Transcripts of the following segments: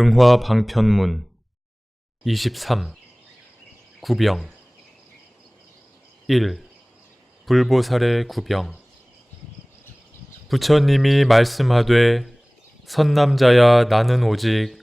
응화 방편문. 23 구병. 1. 불보살의 구병. 부처님이 말씀하되 선남자야 나는 오직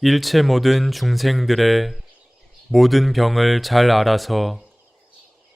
일체 모든 중생들의 모든 병을 잘 알아서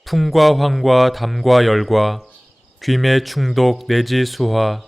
풍과 황과 담과 열과 귀매 충독 내지 수화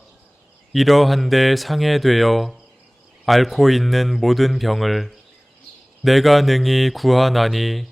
이러한데 상해되어 앓고 있는 모든 병을 내가 능히 구하나니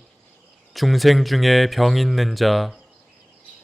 중생 중에 병 있는 자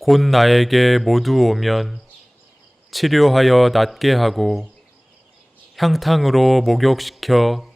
곧 나에게 모두 오면 치료하여 낫게 하고 향탕으로 목욕시켜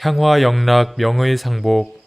향화 영락 명의 상복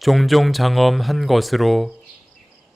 종종 장엄한 것으로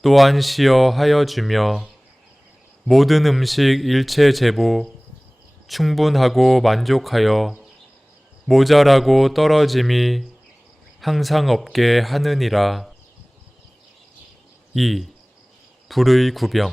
또한 시어 하여 주며 모든 음식 일체 제보 충분하고 만족하여 모자라고 떨어짐이 항상 없게 하느니라. 2. 불의 구병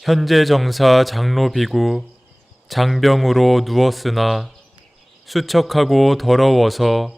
현재 정사 장로 비구 장병으로 누웠으나 수척하고 더러워서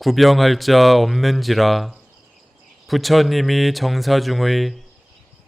구병할 자 없는지라 부처님이 정사 중의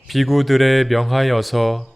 비구들의 명하여서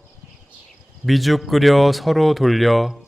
미죽 끓여 서로 돌려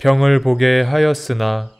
병을 보게 하였으나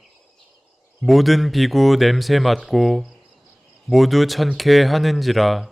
모든 비구 냄새 맡고 모두 천케 하는지라.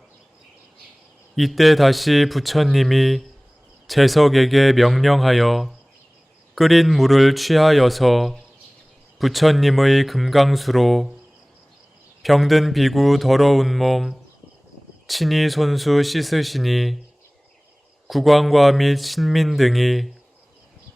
이때 다시 부처님이 재석에게 명령하여 끓인 물을 취하여서 부처님의 금강수로 병든 비구 더러운 몸 친히 손수 씻으시니 국왕과 및 신민 등이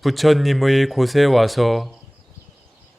부처님의 곳에 와서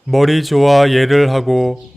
머리 좋아 예를 하고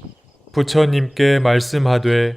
부처님께 말씀하되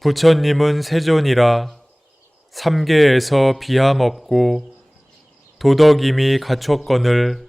부처님은 세존이라 삼계에서 비함 없고 도덕임이 갖췄거늘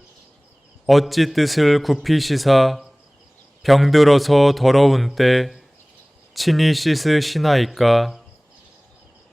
어찌 뜻을 굽히시사 병들어서 더러운 때 친히 씻으시나이까?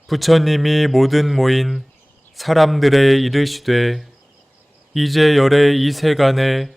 부처님이 모든 모인 사람들의 이르시되 이제 열의 이 세간에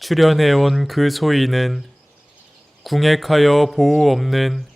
출현해온 그 소인은 궁액하여 보호 없는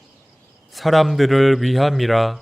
사람들을 위함이라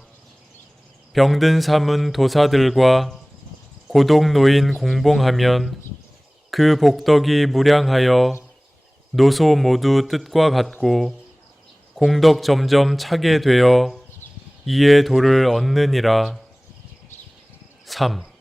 병든 삼은 도사들과 고독 노인 공봉하면 그 복덕이 무량하여 노소 모두 뜻과 같고 공덕 점점 차게 되어 이에 도를 얻느니라. 3.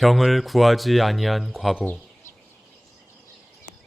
병을 구하지 아니한 과보.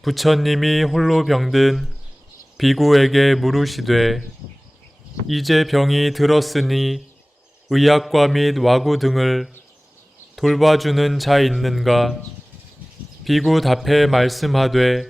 부처님이 홀로 병든 비구에게 물으시되 이제 병이 들었으니 의약과 및 와구 등을 돌봐주는 자 있는가? 비구 답해 말씀하되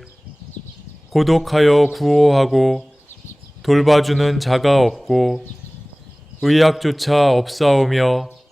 고독하여 구호하고 돌봐주는 자가 없고 의약조차 없사오며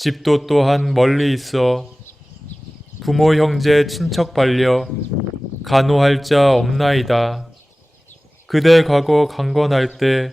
집도 또한 멀리 있어 부모 형제 친척 반려 간호할 자 없나이다. 그대 과거 강건할 때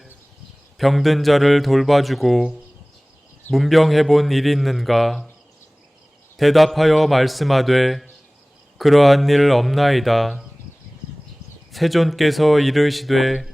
병든 자를 돌봐주고 문병해 본 일 있는가? 대답하여 말씀하되 그러한 일 없나이다. 세존께서 이르시되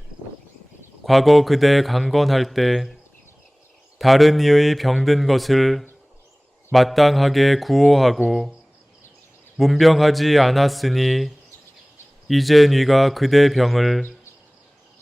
과거 그대 강건할 때 다른 이의 병든 것을 마땅하게 구호하고 문병하지 않았으니 이제 네가 그대 병을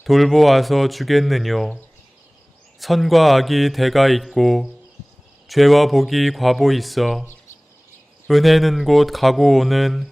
돌보아서 주겠느뇨. 선과 악이 대가 있고 죄와 복이 과보 있어 은혜는 곧 가고 오는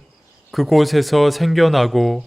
그곳에서 생겨나고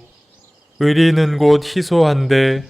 의리는 곧 희소한데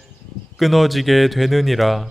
끊어지게 되느니라.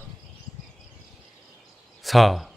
4.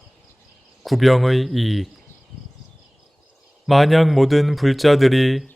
구병의 이익 만약 모든 불자들이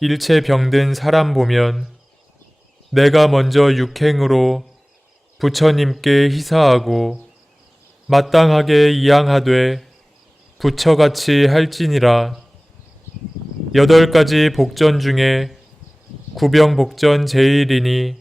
일체 병든 사람 보면 내가 먼저 육행으로 부처님께 희사하고 마땅하게 이양하되 부처같이 할지니라. 여덟 가지 복전 중에 구병 복전 제일이니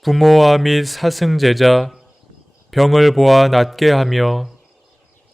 부모와 및 사승 제자 병을 보아 낫게 하며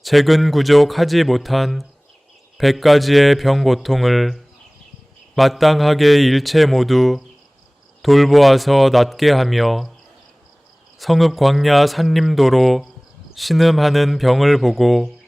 재근 구족하지 못한 백 가지의 병 고통을 마땅하게 일체 모두 돌보아서 낫게 하며 성읍 광야 산림도로 신음하는 병을 보고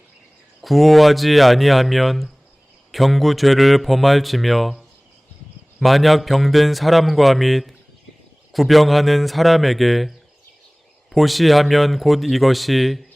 구호하지 아니하면 경구죄를 범할지며 만약 병든 사람과 및 구병하는 사람에게 보시하면 곧 이것이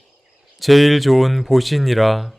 제일 좋은 보신이라.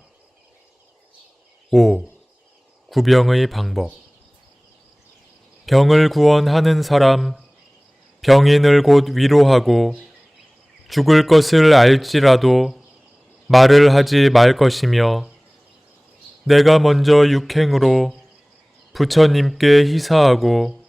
5. 구병의 방법 병을 구원하는 사람, 병인을 곧 위로하고 죽을 것을 알지라도 말을 하지 말 것이며 내가 먼저 육행으로 부처님께 희사하고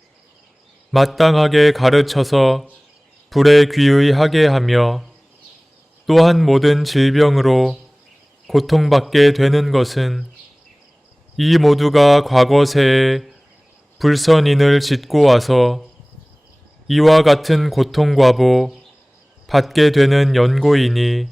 마땅하게 가르쳐서 불에 귀의하게 하며 또한 모든 질병으로 고통받게 되는 것은 이 모두가 과거세에 불선인을 짓고 와서 이와 같은 고통과보 받게 되는 연고이니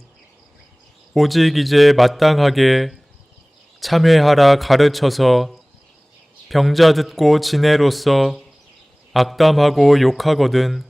오직 이제 마땅하게 참회하라 가르쳐서 병자 듣고 지내로서 악담하고 욕하거든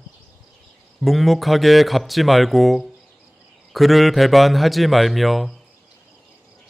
묵묵하게 갚지 말고 그를 배반하지 말며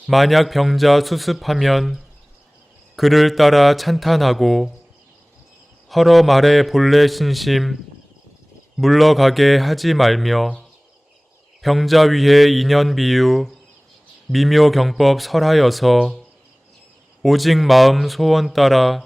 만약 병자 수습하면 그를 따라 찬탄하고 허러 말에 본래 신심 물러가게 하지 말며 병자 위에 인연 비유 미묘 경법 설하여서 오직 마음 소원 따라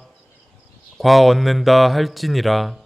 과 얻는다 할지니라.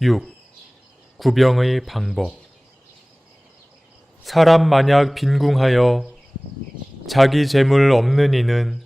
6. 구병의 방법 사람 만약 빈궁하여 자기 재물 없는 이는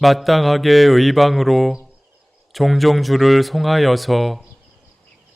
마땅하게 의방으로 종종 주를 송하여서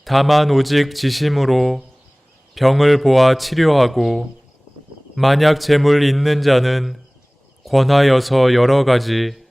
다만 오직 지심으로 병을 보아 치료하고 만약 재물 있는 자는 권하여서 여러 가지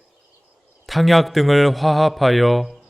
탕약 등을 화합하여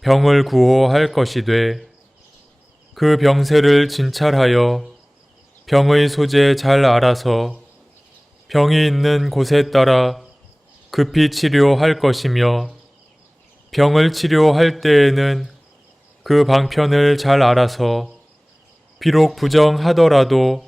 병을 구호할 것이되 그 병세를 진찰하여 병의 소재 잘 알아서 병이 있는 곳에 따라 급히 치료할 것이며 병을 치료할 때에는 그 방편을 잘 알아서 비록 부정하더라도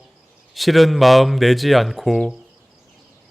싫은 마음 내지 않고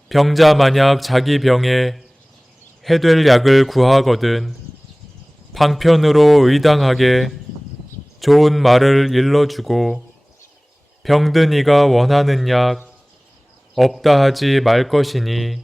병자 만약 자기 병에 해될 약을 구하거든 방편으로 의당하게 좋은 말을 일러주고 병든 이가 원하는 약 없다 하지 말 것이니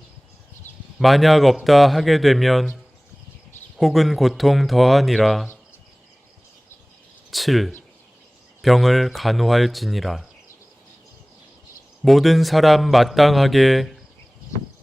만약 없다 하게 되면 혹은 고통 더하니라. 7. 병을 간호할지니라. 모든 사람 마땅하게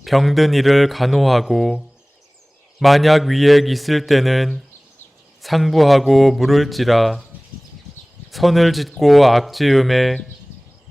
병든 이를 간호하고 만약 위액 있을 때는 상부하고 물을지라 선을 짓고 악지음에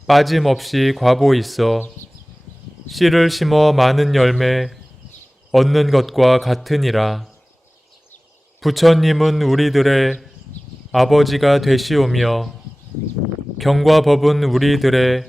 빠짐없이 과보 있어 씨를 심어 많은 열매 얻는 것과 같으니라. 부처님은 우리들의 아버지가 되시오며 경과 법은 우리들의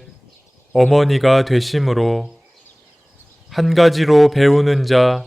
어머니가 되심으로 한 가지로 배우는 자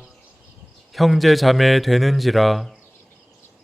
형제 자매 되는지라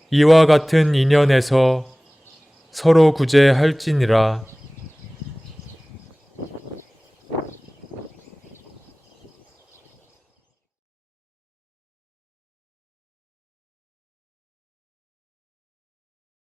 이와 같은 인연에서 서로 구제할지니라